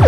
It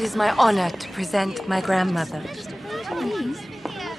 is my honor to present my grandmother,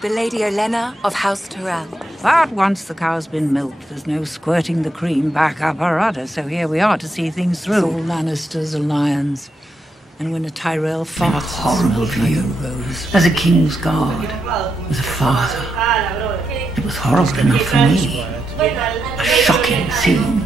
the Lady Olenna of House Tyrell. But once the cow's been milked, there's no squirting the cream back up her udder. So here we are to see things through. All Lannisters are lions. And when a Tyrell farts, horrible for you, Rose. As a king's guard, as a father, it was horrible enough for me. A shocking scene.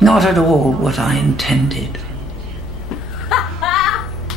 Not at all what I intended.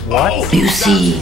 What? You oh, see,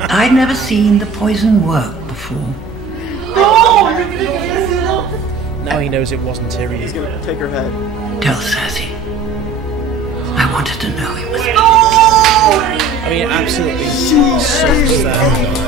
I'd never seen the poison work before. No! Now he knows it wasn't Tyrion. He's gonna take her head. Tell Cersei. I wanted to know it was I mean, it absolutely sucks that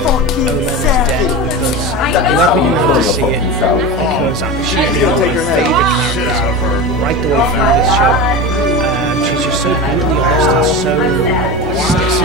Olenna's dead because we're not being able to see it because she's been one of my favourite characters right the way through this show. Um, she's just so brutally honest and so sexy.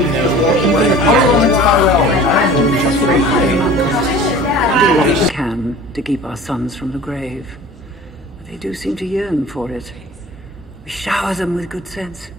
You know, even at the end, she's very do what we can to keep our sons from the grave. But they do seem to yearn for it. We shower them with good sense,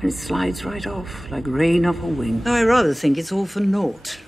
and it slides right off like rain off a wing. Though I rather think it's all for naught.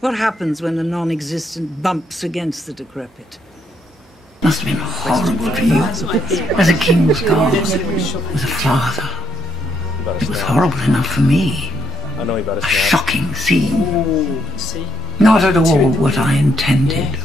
What happens when the non existent bumps against the decrepit? Must have been horrible for you. As a king's guard, as a father. It was horrible enough for me. I know he A shocking scene. Not at all what I intended.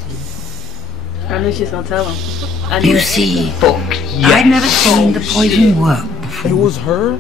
I knew she was gonna tell him. I You see, I'd never seen the poison work before. It was her?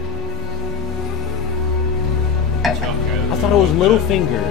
Thought it was Littlefinger.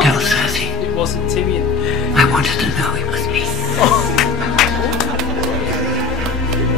Tell Cersei. It wasn't Tyrion. I wanted to know it was me.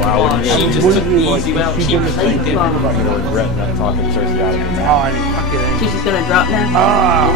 Wow. She just took the easy way out. She gonna played think him. about you know regret not talking Cersei out of her mouth. She's just gonna drop now. Ah,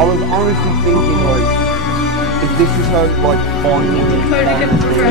I was honestly thinking like, if this is her like finding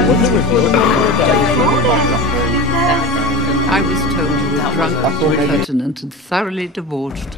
Wasn't it revealed to her that I was told you were drunk, impertinent, and thoroughly debauched.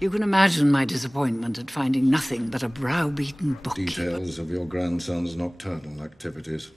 You can imagine my disappointment at finding nothing but a browbeaten bookkeeper. Details of your grandson's nocturnal activities.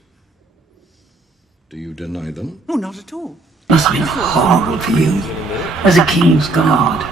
Do you deny them? Oh, not at all. Must have been horrible for you. As a king's guard,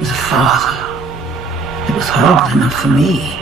as a father. It was horrible enough for me.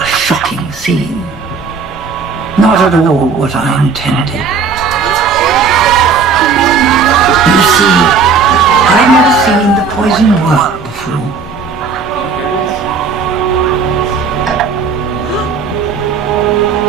A shocking scene. Not at all what I intended. You see, I'd never seen the poison work before.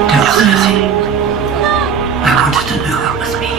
Tell Cersei. I wanted to know it was me.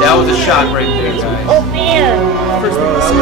That was a shot right there, guys. Oh, so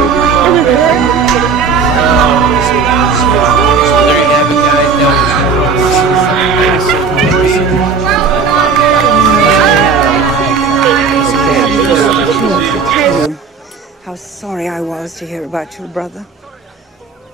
How sorry I was to hear about your brother.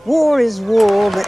War is war, but.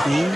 Queen?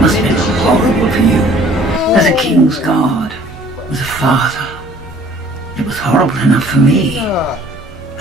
Must have been horrible for you. As a king's guard, as a father. It was horrible enough for me. A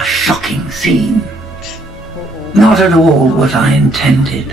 shocking scene. Not at all what I intended.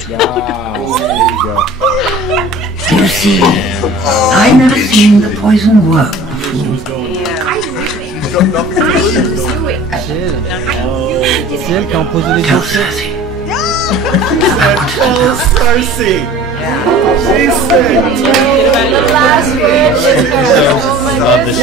You see, I'd never seen the poison work before. C'est elle qui a emposé les Tell Cersei. Oh, Cersei! She said,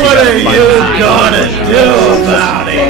What are you gonna do about it?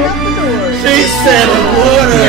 She said,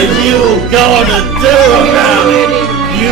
What are you gonna do about it? You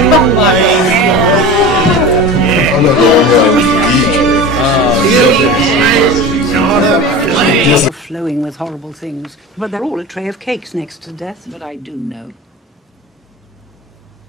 Flowing with horrible things. But they're all a tray of cakes next to death, but I do know.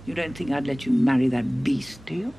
You don't think I'd let you marry that beast, do you?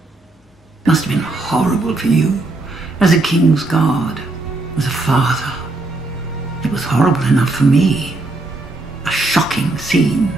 Must have been horrible for you. As a king's guard, as a father. It was horrible enough for me. A shocking scene.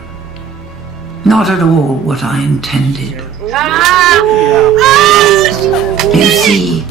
Not at all what I intended. You see,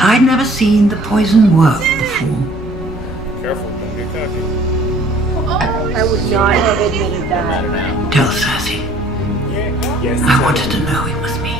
I'd never seen the poison work before. Careful, don't get cocky. I would not have admitted that. Tell Cersei. I wanted to know it was me.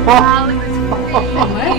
What?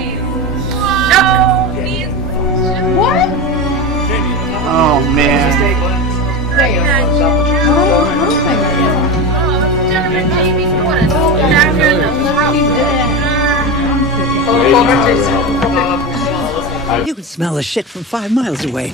You can smell the shit from five miles away.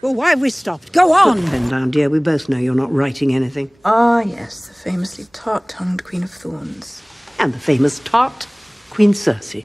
Well, why have we stopped? Go on! Bend down, dear. We both know you're not writing anything. Ah, yes, the famously tart-tongued Queen of Thorns. And the famous tart, Queen Cersei.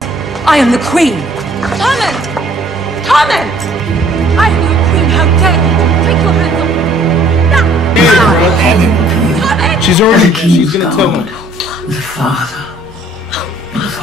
I am the queen! Torment! Torment! I am your queen, how dare you! Take your hands off! Torment! She's already. She's gonna tell him. The father was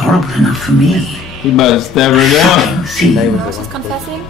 horrible enough for me. He must stab her down. See, She's confessing?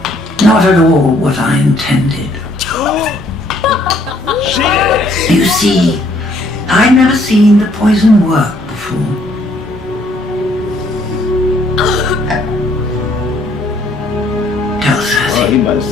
not at all what I intended. You see, I'd never seen the poison work before. Tell Oh, Cersei he must.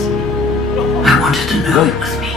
I wanted to know it was me.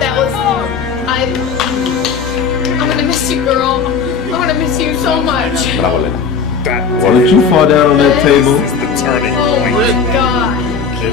That was. I. I'm gonna miss you, girl. I'm gonna miss you so much. Why don't you fall down on that table? Oh my god.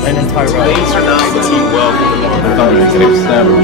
An entire race are not too well I thought it was gonna stab her.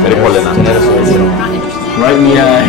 Right in the eye.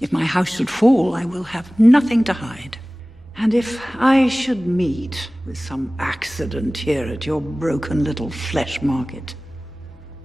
If my house should fall, I will have nothing to hide. And if I should meet with some accident here at your broken little flesh market,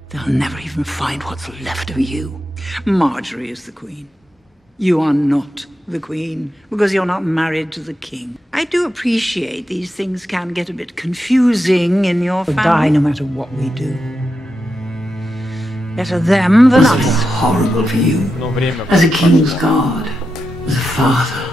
they'll never even find what's left of you. Margaery is the queen you are not the Queen because you're not married to the King. I do appreciate these things can get a bit confusing in your we'll family. die no matter what we do. Better them than was us. It horrible for you. As a King's guard, as a father,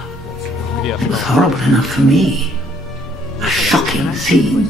it was horrible enough for me. A shocking scene.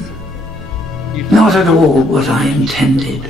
Not at all what I intended.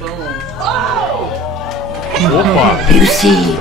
You see,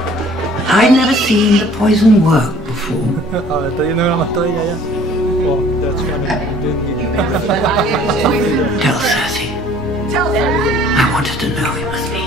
I'd never seen the poison work before. Ja, ito yun ang namatay niya yan. Oh, that's funny. Tell Cersei. I wanted to know it was me.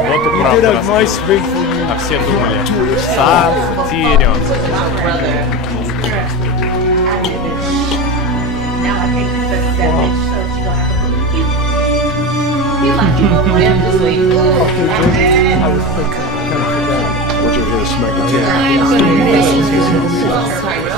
Вот и правда. А все думали, сам Тирион.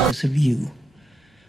Because of you.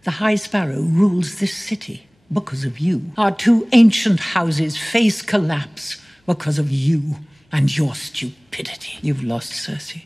The High Sparrow rules this city because of you. Our two ancient houses face collapse because of you and your stupidity. You've lost Cersei.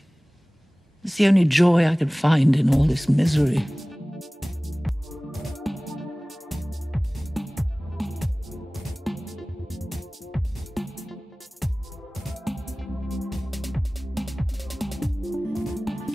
It's the only joy I could find in all this misery.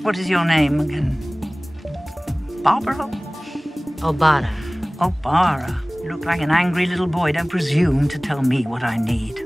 What is your name again? Barbara? Obara. Obara. You look like an angry little boy. Don't presume to tell me what I need.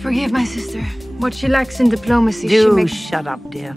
Forgive my sister. What she lacks in diplomacy, she Do makes. shut up, dear.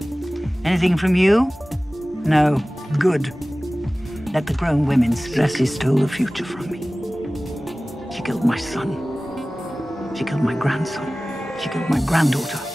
Anything from you? No. Good. Let the grown women Cersei stole the future from me. She killed my son. She killed my grandson. She killed my granddaughter.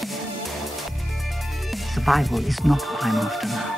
Survival is not what I'm after now.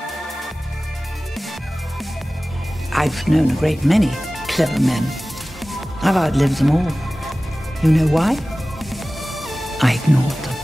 I've known a great many clever men. I've outlived them all. You know why? I ignored them.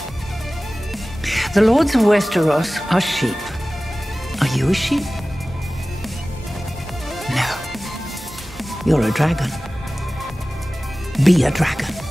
The lords of Westeros are sheep. Are you a sheep? No. You're a dragon. Be a dragon.